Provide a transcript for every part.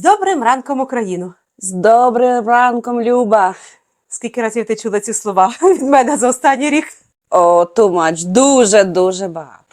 добрим ранком, Україну! З добрим ранком, Люба. Скільки разів ти чула ці слова від мене за останній рік? О, тумач, дуже-дуже багато.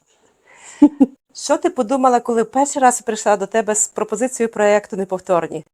Що ти подумала, коли перший раз прийшла до тебе з пропозицією проєкту Неповторні?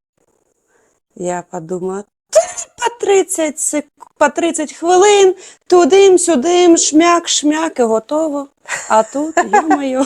Я подумала, «Та по 30, сек... по 30 хвилин, тудим-сюдим, шмяк-шмяк і готово. А тут, йо-моє,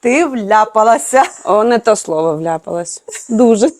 Ти вляпалася. о, не то слово вляпалось. Дуже.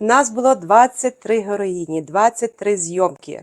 У нас було 23 героїні, 23 зйомки.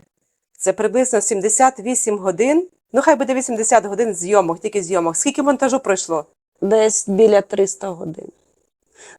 Це приблизно 78 годин. Ну, хай буде 80 годин зйомок, тільки зйомок. Скільки монтажу пройшло? Десь біля 300 годин.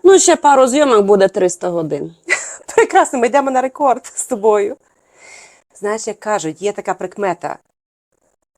Ну, ще пару зйомок буде 300 годин. Прекрасно, ми йдемо на рекорд з тобою. Знаєш, як кажуть, є така прикмета.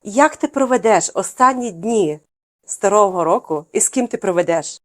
Як ти проведеш останні дні старого року і з ким ти проведеш?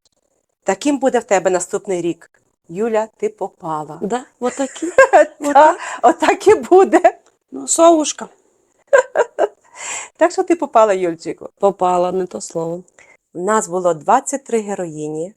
Таким буде в тебе наступний рік. Юля, ти попала. Да? Отакі. Та, отак і буде. Ну, совушка. Так що ти попала, Юльчику. Попала, не то слово. У нас було 23 героїні,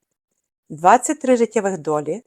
23 життєвих долі,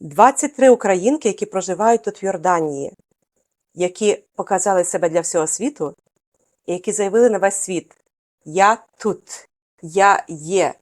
23 українки, які проживають тут в Йорданії, які показали себе для всього світу, і які заявили на весь світ: Я тут, я є,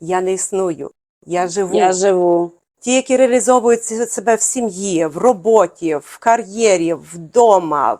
я не існую, я живу. Я живу. Ті, які реалізовують себе в сім'ї, в роботі, в кар'єрі, вдома,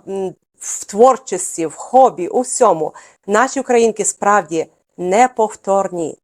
в творчості, в хобі, у всьому. Наші українки справді неповторні.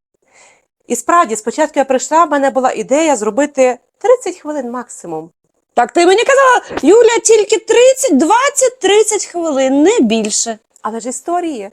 І справді, спочатку я прийшла, в мене була ідея зробити 30 хвилин максимум. Так ти мені казала, Юля, тільки 30, 20, 30 хвилин, не більше. Але ж історії.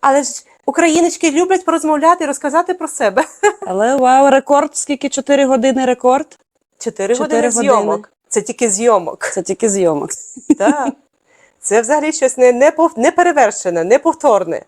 Але ж україночки люблять порозмовляти і розказати про себе. Але вау, рекорд, скільки 4 години рекорд? Чотири години години. зйомок. Це тільки зйомок. Це тільки зйомок. Так. Це взагалі щось не, не, пов- неперевершене, неповторне.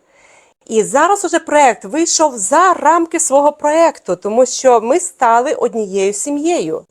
І зараз уже проєкт вийшов за рамки свого проєкту, тому що ми стали однією сім'єю.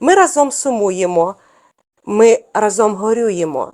Ми разом сумуємо, ми разом горюємо,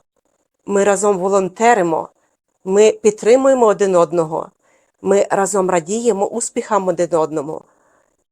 ми разом волонтеримо, ми підтримуємо один одного, ми разом радіємо успіхам один одному.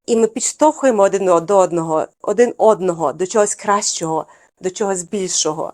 І ми підштовхуємо один до одного, один одного до чогось кращого, до чогось більшого.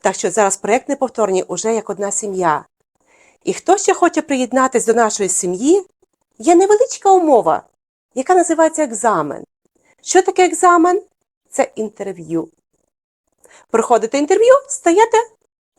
Так що зараз проєкт неповторні уже як одна сім'я. І хто ще хоче приєднатись до нашої сім'ї, є невеличка умова, яка називається екзамен. Що таке екзамен? Це інтерв'ю. Проходите інтерв'ю, стаєте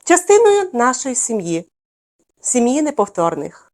частиною нашої сім'ї, сім'ї неповторних.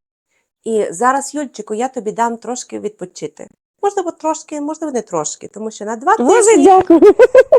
І зараз, Юльчику, я тобі дам трошки відпочити. Можливо, трошки, можливо, не трошки, тому що на два Боже, тижні дякую.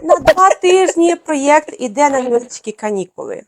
на два тижні проєкт іде на невеличкі канікули.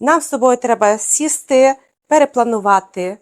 Нам з тобою треба сісти, перепланувати,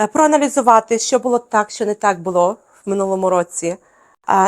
е, проаналізувати, що було так, що не так було в минулому році,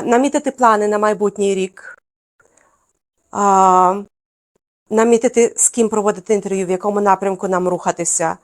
намітити плани на майбутній рік, намітити, з ким проводити інтерв'ю, в якому напрямку нам рухатися.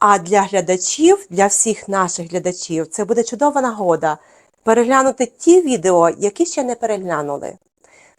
А для глядачів, для всіх наших глядачів, це буде чудова нагода переглянути ті відео, які ще не переглянули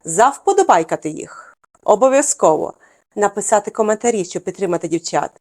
завподобайкати їх. Обов'язково написати коментарі, щоб підтримати дівчат.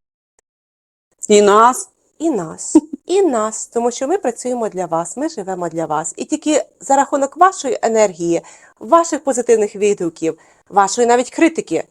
І нас. І нас, і нас, тому що ми працюємо для вас, ми живемо для вас. І тільки за рахунок вашої енергії, ваших позитивних відгуків, вашої навіть критики,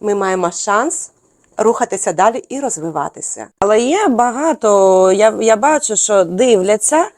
ми маємо шанс рухатися далі і розвиватися. Але є багато, я, я бачу, що дивляться,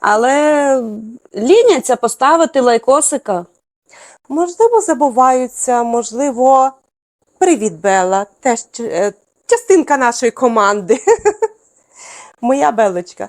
але ліняться поставити лайкосика. Можливо, забуваються, можливо, привіт, Белла, теж е, частинка нашої команди. Моя Белочка.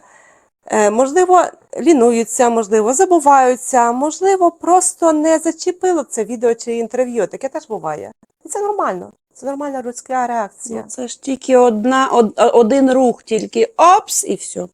Е, Можливо, лінуються, можливо, забуваються, можливо, просто не зачепило це відео чи інтерв'ю. Таке теж буває. І це нормально. Це нормальна людська реакція. Ну, Це ж тільки одна, од, один рух, тільки опс і все.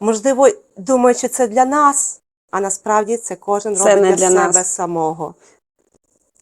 Можливо, думають, що це для нас, а насправді це кожен Це робить не для, для себе нас. самого.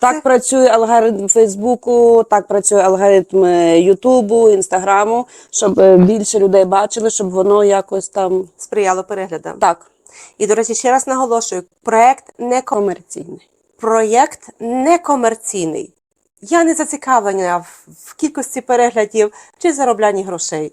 Так Це- працює алгоритм Фейсбуку, так працює алгоритм е, Ютубу, Інстаграму, щоб е, більше людей бачили, щоб воно якось там Сприяло переглядам. так І, до речі, ще раз наголошую: проект не ком- комерційне. проєкт некомерційний. Я не зацікавлена в, кількості переглядів чи зароблянні грошей.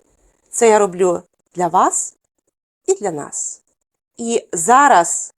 Це я роблю для вас і для нас. І зараз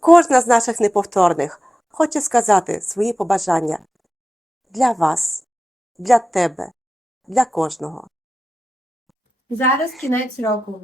кожна з наших неповторних хоче сказати свої побажання для вас, для тебе, для кожного. Зараз кінець року,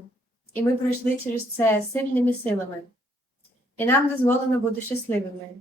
і ми пройшли через це сильними силами. І нам дозволено бути щасливими,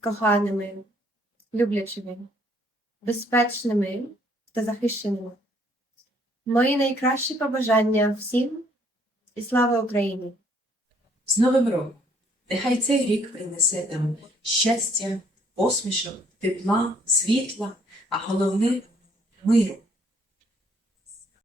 коханими, люблячими, безпечними та захищеними. Мої найкращі побажання всім і слава Україні! З Новим роком! Нехай цей рік принесе нам щастя, посмішок, тепла, світла, а головне миру.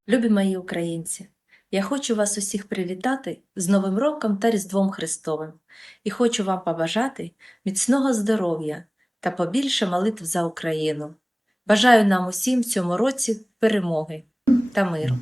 Любі мої українці, я хочу вас усіх привітати з Новим роком та Різдвом Христовим і хочу вам побажати міцного здоров'я та побільше молитв за Україну. Бажаю нам усім в цьому році перемоги та миру.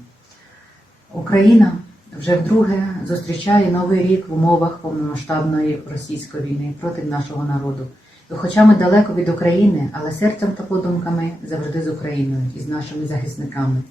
Україна вже вдруге зустрічає новий рік в умовах повномасштабної російської війни проти нашого народу. І хоча ми далеко від України, але серцем та подумками завжди з Україною і з нашими захисниками.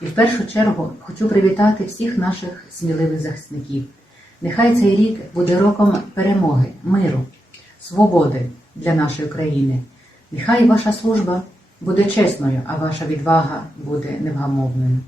І в першу чергу хочу привітати всіх наших сміливих захисників. Нехай цей рік буде роком перемоги, миру, свободи для нашої країни. Нехай ваша служба буде чесною, а ваша відвага буде невгамовною.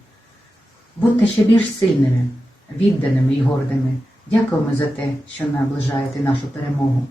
Будьте ще більш сильними, відданими і гордими. Дякуємо за те, що наближаєте нашу перемогу.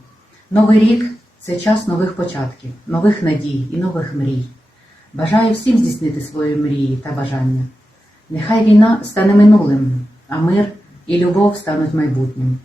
Новий рік це час нових початків, нових надій і нових мрій. Бажаю всім здійснити свої мрії та бажання. Нехай війна стане минулим, а мир і любов стануть майбутнім.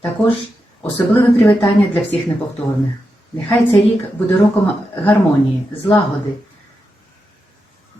Також особливе привітання для всіх неповторних. Нехай цей рік буде роком гармонії, злагоди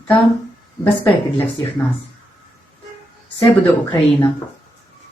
та безпеки для всіх нас. Все буде Україна.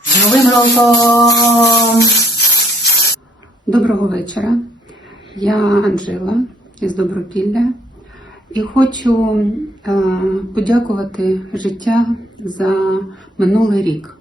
З Новим роком! Доброго вечора. Я Анжела із Добропілля і хочу е, подякувати життя за минулий рік.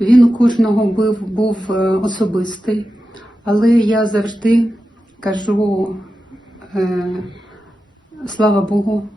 Він у кожного був, е, особистий, але я завжди кажу е, слава Богу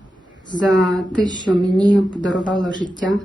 за те, що мені подарувало життя.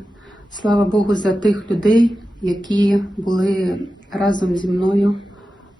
Слава Богу за тих людей, які були разом зі мною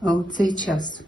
у цей час.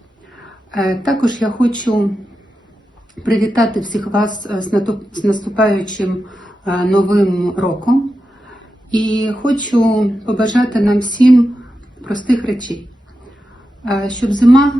Е, Також я хочу привітати всіх вас з наступаючим е, новим роком і хочу побажати нам всім простих речей, Е, щоб зима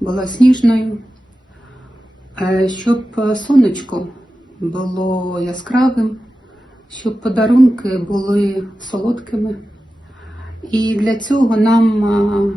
була сніжною, е, щоб е, сонечко було яскравим, щоб подарунки були солодкими. І для цього нам е,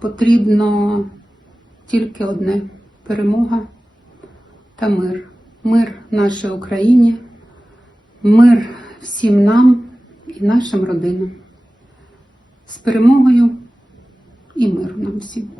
потрібно тільки одне перемога та мир. Мир нашій Україні, мир всім нам і нашим родинам. З перемогою і миру нам всім.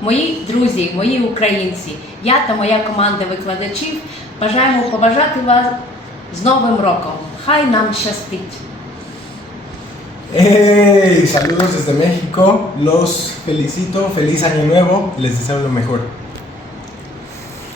Мої друзі, мої українці, я та моя команда викладачів бажаємо побажати вас з Новим роком. Хай нам щастить! ¡Hey! Saludos desde México, los felicito, feliz año nuevo, les deseo lo mejor.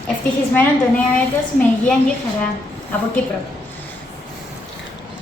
ευτυχισμένο το νέο έτος με υγεία και χαρά από Κύπρο.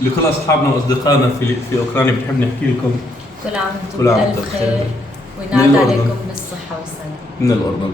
لكل اصحابنا واصدقائنا في في اوكرانيا بنحب نحكي لكم كل عام وانتم كل عام بألف وانتم خير بخير. وينعاد من عليكم الأردن. بالصحة والسلامة من الاردن.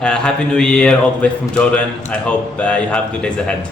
Uh, Happy New Year all the way from Jordan. I hope uh, you have good days ahead.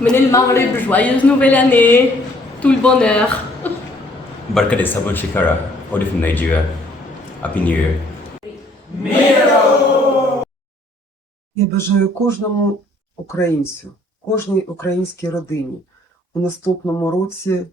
من المغرب joyeuse nouvelle année, tout le bonheur. Barka de Sabon Shikara, all from Nigeria. Happy New Year. Я бажаю кожному українцю, кожній українській родині у наступному році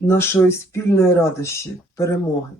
нашої спільної радощі, перемоги.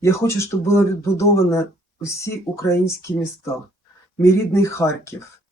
Я хочу, щоб було відбудовано усі українські міста, мій рідний Харків,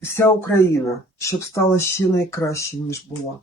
вся Україна, щоб стала ще найкраще, ніж була.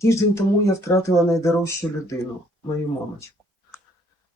Тиждень тому я втратила найдорожчу людину, мою мамочку.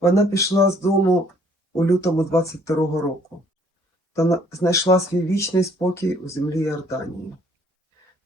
Вона пішла з дому у лютому 22-го року та знайшла свій вічний спокій у землі Йорданії.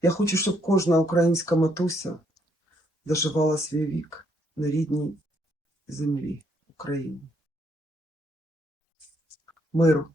Я хочу, щоб кожна українська матуся доживала свій вік на рідній землі України. Миру.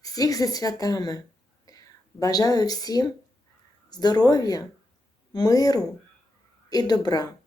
Всіх зі святами. Бажаю всім здоров'я, миру і добра.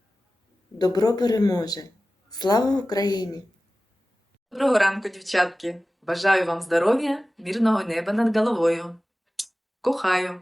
Добро переможе. Слава Україні! Доброго ранку, дівчатки! Бажаю вам здоров'я, мирного неба над головою. Кохаю!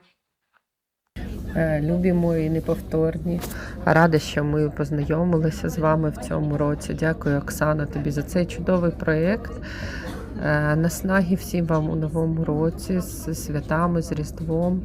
Е, Любі мої неповторні. Рада, що ми познайомилися з вами в цьому році. Дякую, Оксана, тобі за цей чудовий проєкт. Е, Наснаги всім вам у новому році з святами, з Різдвом.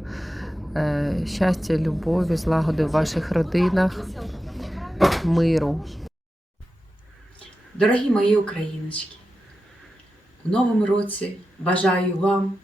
Е, Щастя, любові, злагоди в ваших родинах, миру. Дорогі мої україночки, в новому році бажаю вам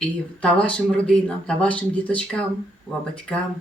і та вашим родинам, та вашим діточкам, батькам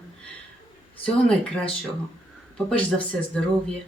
всього найкращого. По-перш за все, здоров'я,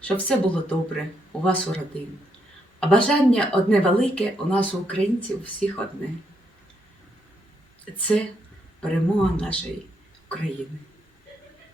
щоб все було добре у вас у родині. А бажання одне велике у нас, у українців, всіх одне. Це перемога нашої України.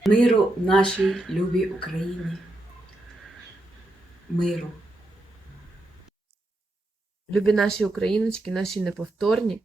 Миру нашій любій Україні. Миру. Любі наші україночки, наші неповторні,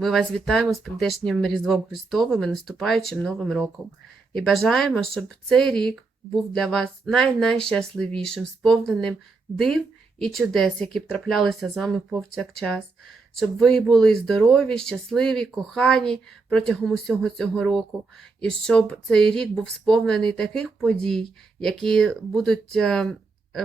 ми вас вітаємо з прийдешнім Різдвом Христовим і наступаючим Новим роком. І бажаємо, щоб цей рік був для вас най-найщасливішим, сповненим див і чудес, які б траплялися з вами повсякчас. Щоб ви були здорові, щасливі, кохані протягом усього цього року, і щоб цей рік був сповнений таких подій, які будуть е, в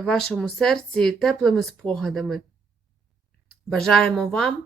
вашому серці теплими спогадами. Бажаємо вам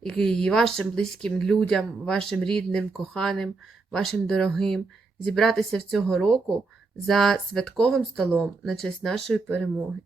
і вашим близьким людям, вашим рідним, коханим, вашим дорогим зібратися в цього року за святковим столом на честь нашої перемоги.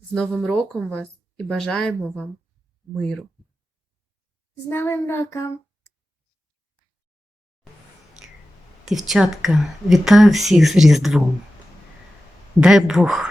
З Новим роком вас і бажаємо вам миру. З Новим роком! Дівчатка, вітаю всіх з Різдвом. Дай Бог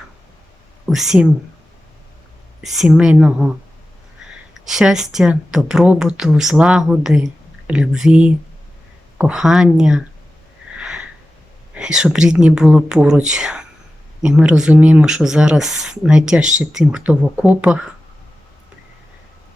усім сімейного щастя, добробуту, злагоди, любві, кохання, і щоб рідні було поруч. І ми розуміємо, що зараз найтяжче тим, хто в окопах,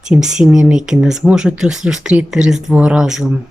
тим сім'ям, які не зможуть зустріти Різдво разом.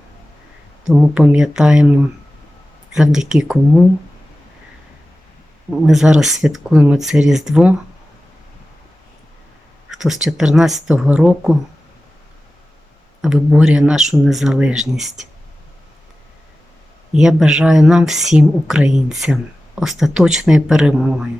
Тому пам'ятаємо, завдяки кому ми зараз святкуємо це Різдво. Хто з 14-го року виборює нашу незалежність. Я бажаю нам всім, українцям, остаточної перемоги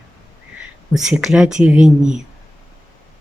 у цій клятій війні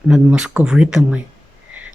над московитами,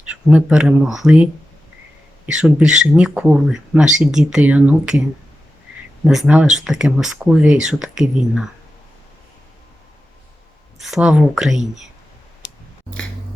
щоб ми перемогли і щоб більше ніколи наші діти і онуки не знали, що таке Московія і що таке війна. Слава Україні!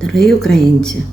Дорогі українці,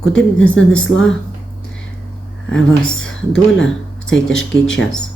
куди б не занесла вас доля в цей тяжкий час,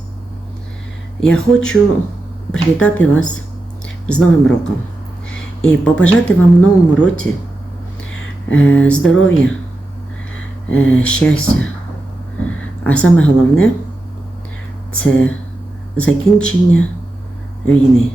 я хочу привітати вас з Новим роком і побажати вам в новому році е, здоров'я, е, щастя. А саме головне це закінчення війни.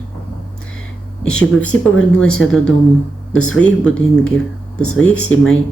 І щоб ви всі повернулися додому, до своїх будинків, до своїх сімей,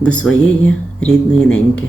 до своєї рідної неньки.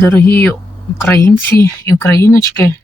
Дорогі українці і україночки,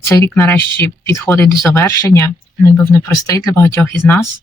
цей рік нарешті підходить до завершення. Він був непростий для багатьох із нас.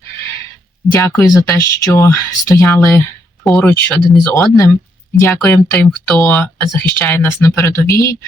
Дякую за те, що стояли поруч один із одним. Дякуємо тим, хто захищає нас на передовій.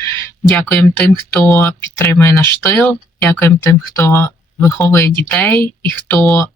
Дякуємо тим, хто підтримує наш тил. Дякуємо тим, хто виховує дітей і хто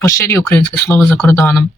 поширює українське слово за кордоном.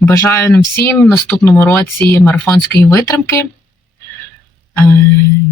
Бажаю нам всім в наступному році марафонської витримки, е,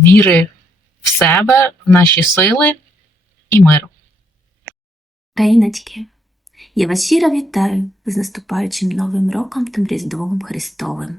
віри в себе, в наші сили і миру. Україночки, я вас щиро вітаю з наступаючим Новим роком та Різдвом Христовим.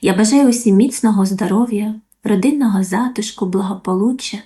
Я бажаю усім міцного здоров'я, родинного затишку, благополуччя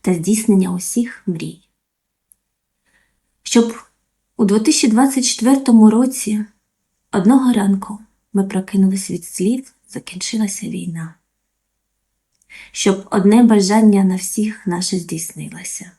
та здійснення усіх мрій. Щоб у 2024 році одного ранку ми прокинулись від слів, закінчилася війна. Щоб одне бажання на всіх наше здійснилося.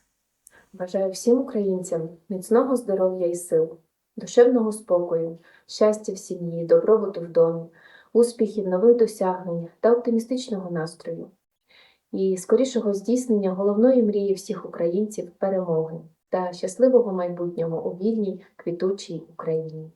Бажаю всім українцям міцного здоров'я і сил, душевного спокою, щастя в сім'ї, добробуту в домі, успіхів, нових досягнень та оптимістичного настрою. і скорішого здійснення головної мрії всіх українців перемоги та щасливого майбутнього у вільній квітучій Україні.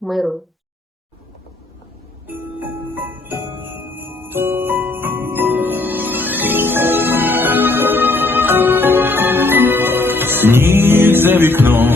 Миру! Сніг за вікном,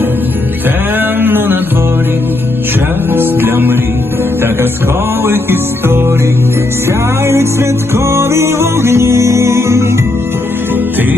темно на дворі, час для мрій та казкових історій, сяють святкові вогні,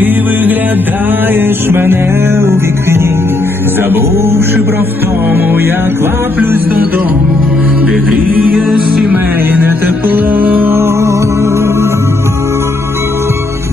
ти виглядаєш мене у вікні, забувши про втому, я кваплюсь додому, де гріє сімейне тепло.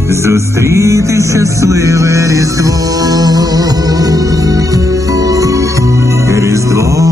Зустріти щасливе різдво. Різдво.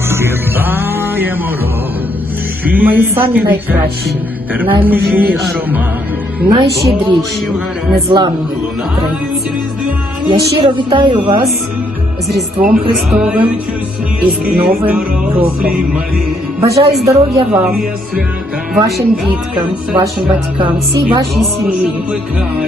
Щипає мороз. Мої самі найкращі, наймужніші, найщедріші, незламні українці. Я щиро вітаю вас з Різдвом Христовим і з Новим роком. Бажаю здоров'я вам, вашим діткам, вашим батькам, всій вашій сім'ї.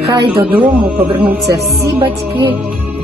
Хай додому повернуться всі батьки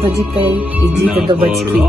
до дітей і діти до батьків.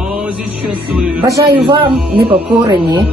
Бажаю вам непокорені,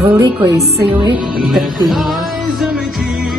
великої сили і терпіння.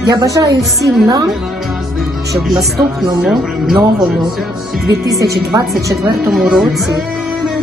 Я бажаю всім нам, щоб в наступному новому 2024 році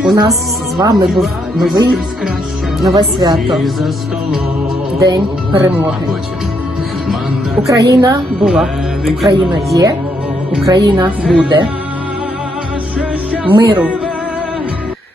у нас з вами був новий нове свято, День перемоги. Україна була, Україна є, Україна буде. Миру.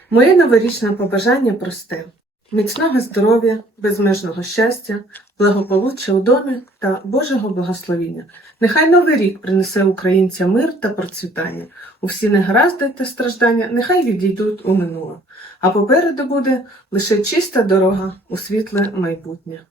Моє новорічне побажання просте: міцного здоров'я, безмежного щастя, благополуччя у домі та Божого благословіння. Нехай новий рік принесе українцям мир та процвітання. Усі негаразди та страждання нехай відійдуть у минуле, а попереду буде лише чиста дорога у світле майбутнє.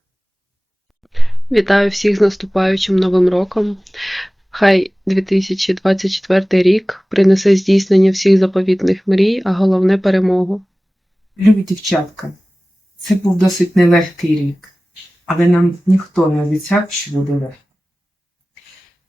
Вітаю всіх з наступаючим новим роком. Хай 2024 рік принесе здійснення всіх заповітних мрій, а головне перемогу. Любі дівчатка, це був досить нелегкий рік, але нам ніхто не обіцяв, що буде легко.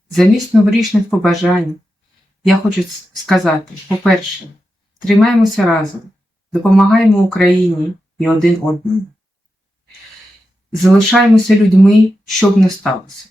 Замість новорічних побажань я хочу сказати: по-перше, тримаємося разом, допомагаємо Україні і один одному. Залишаємося людьми, щоб не сталося.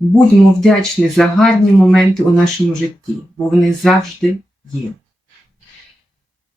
Будьмо вдячні за гарні моменти у нашому житті, бо вони завжди є.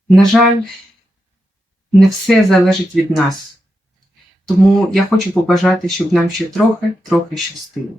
На жаль, не все залежить від нас. Тому я хочу побажати, щоб нам ще трохи, трохи щастило.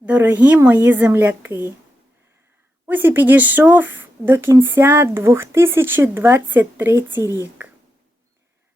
Дорогі мої земляки, ось і підійшов до кінця 2023 рік.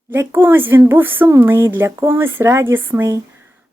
Для когось він був сумний, для когось радісний,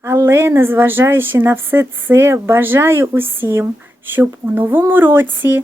але, незважаючи на все це, бажаю усім, щоб у новому році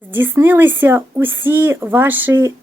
здійснилися усі ваші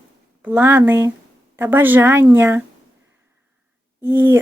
плани та бажання, і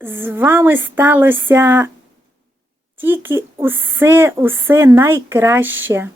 з вами сталося тільки усе, усе найкраще.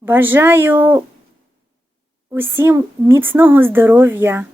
Бажаю усім міцного здоров'я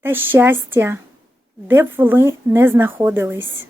та щастя, де б ви не знаходились.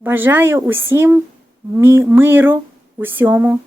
Бажаю усім миру у всьому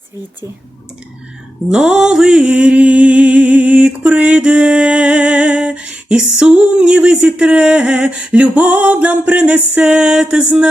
світі. Новий рік прийде, і сумніви зітре, любов нам принесе, ти знай.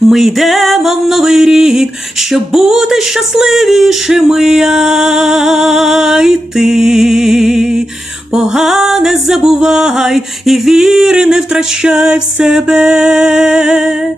Ми йдемо в новий рік, щоб бути щасливішими, я й ти. Погане забувай і віри не втрачай в себе.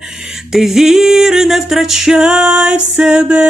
Ти віри не втрачай в себе.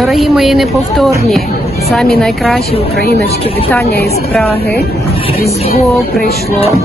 Дорогі мої неповторні, Самі найкращі україночки, вітання із Праги. Різдво прийшло.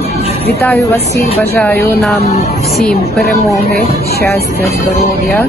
Вітаю вас всіх, бажаю нам всім перемоги, щастя, здоров'я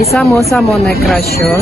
і самого самого найкращого.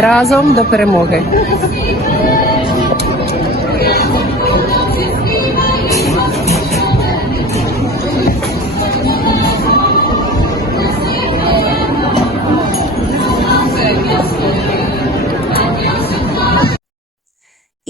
Разом до перемоги.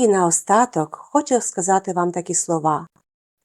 І наостаток хочу сказати вам такі слова.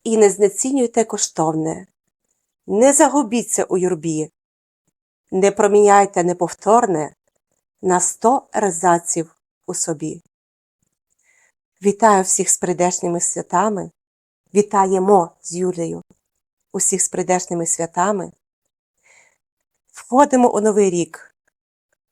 І не знецінюйте коштовне, не загубіться у юрбі, не проміняйте неповторне на сто ерзаців у собі. Вітаю всіх з прийдешніми святами, вітаємо з Юлею, усіх з прийдешніми святами. Входимо у новий рік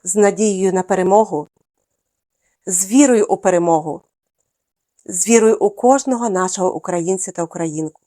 з надією на перемогу, з вірою у перемогу з вірою у кожного нашого українця та українку.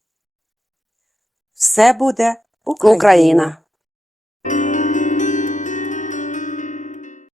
Все буде Україна!